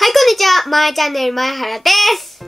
はい、こんにちは。まえチャンネル前原です。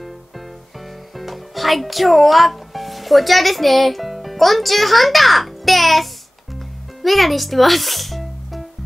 はい、今日は、こちらですね。昆虫ハンターです。メガネしてます。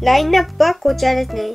ラインナップはこちらですね。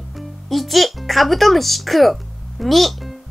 1、カブトムシ黒。2、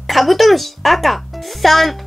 カブトムシ赤。3、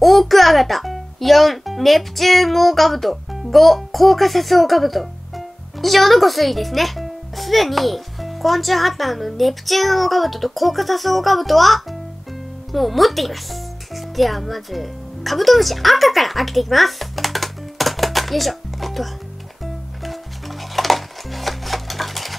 オオクワガタ。4、ネプチューンオオカブト。5、コーカサスオオカブト。以上の5種類ですね。すでに、昆虫ハンターのネプチューンオオカブトとコーカサスオオカブトは、もう持っています。では、まず、カブトムシ赤から開けていきます。よいしょ。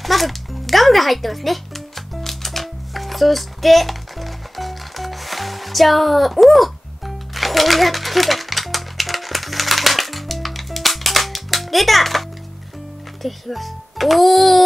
まず、ガムが入ってますね。そして、じゃあ、おおこうやってと。出たできますお。お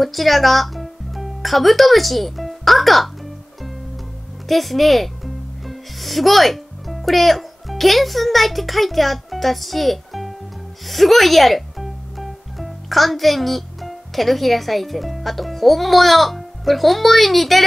こちらが、カブトムシ赤。ですね。すごい。これ、原寸大って書いてあったし、すごいリアル。完全に手のひらサイズ。あと、本物。これ本物に似てる。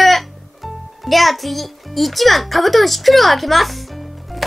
では次、1番カブトムシ黒を開けます。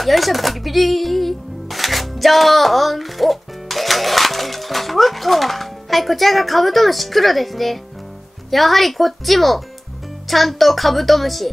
よいしょ、ビリビリじゃーんお、こちらがカブトムシ黒ですね。やはりこっちも、ちゃんとカブトムシ。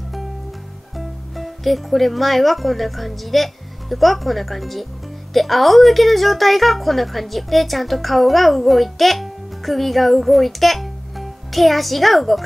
で、これ前はこんな感じで、横はこんな感じ。で、仰向けの状態がこんな感じ。で、ちゃんと顔が動いて、首が動いて、手足が動く。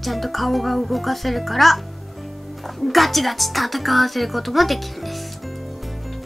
ちゃんと顔が動かせるから、ガチガチ戦わせることもできるんです。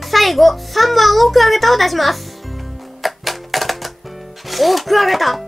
最後、3番オオクワガタを出します。オオクワガタ。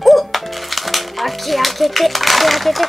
お開け開けて、開け開けて。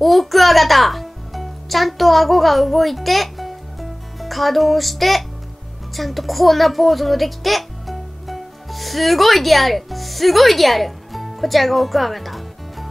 オオクワガタ。ちゃんと顎が動いて、稼働して、ちゃんとこんなポーズもできて、すごいリアル。すごいリアル。こちらがオオクワガタ。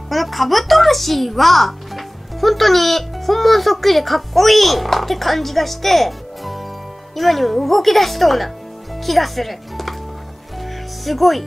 このカブトムシは、本当に本物そっくりでかっこいいって感じがして、今にも動き出しそうな気がする。すごい、い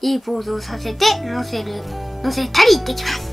いいいポーズをさせて乗せる、乗せたりできます。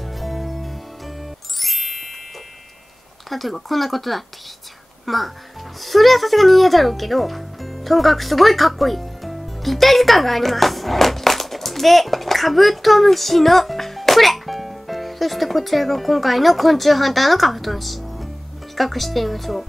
例えばこんなことだってきちゃう。まあ、それはさすがに嫌だろうけど、ともかくすごいかっこいい。立体図鑑があります。で、カブトムシの、これそしてこちらが今回の昆虫ハンターのカブトムシ。比較してみましょ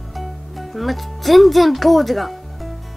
う。まず、全然ポーズが、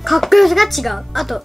かっこよさが違う。あと、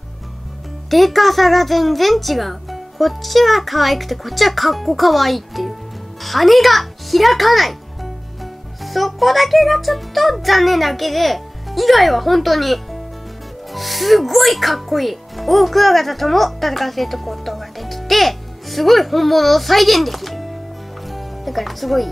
でかさが全然違う。こっちは可愛くて、こっちはかっこかわいいっていう。羽が開かない。そこだけがちょっと残念だけで、以外は本当に、すごいかっこいい。オオクワガタとも戦わせることができて、すごい本物を再現できる。だからすごいいい。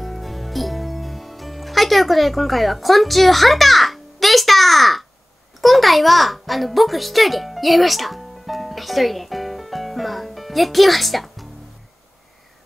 はい、ということで今回は昆虫ハンター回は、あの、僕一人でやりました。一人で。まあ、やってみました。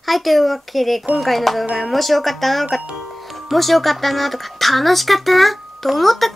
はい、というわけで今回の動画がもしよかったなとか、もしよかったなとか、楽しかったなと思った方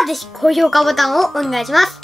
はぜひ高評価ボタンをお願いします。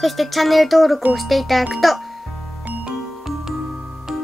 そしてチャンネル登録をしていただくと、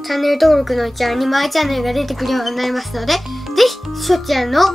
チャンネル登録の一覧にマイチャンネルが出てくるようになりますので、ぜひそちらの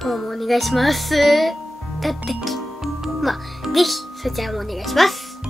方もお願いします。だったっけまあ、ぜひそちらもお願いします。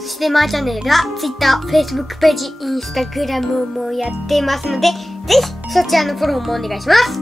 そしてマーチャンネルでは Twitter、Facebook ページ、Instagram もやっていますので、ぜひそちらのフォローもお願いします。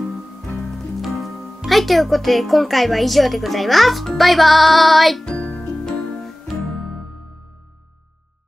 はい、ということで今回は以上でございます。バイバーイ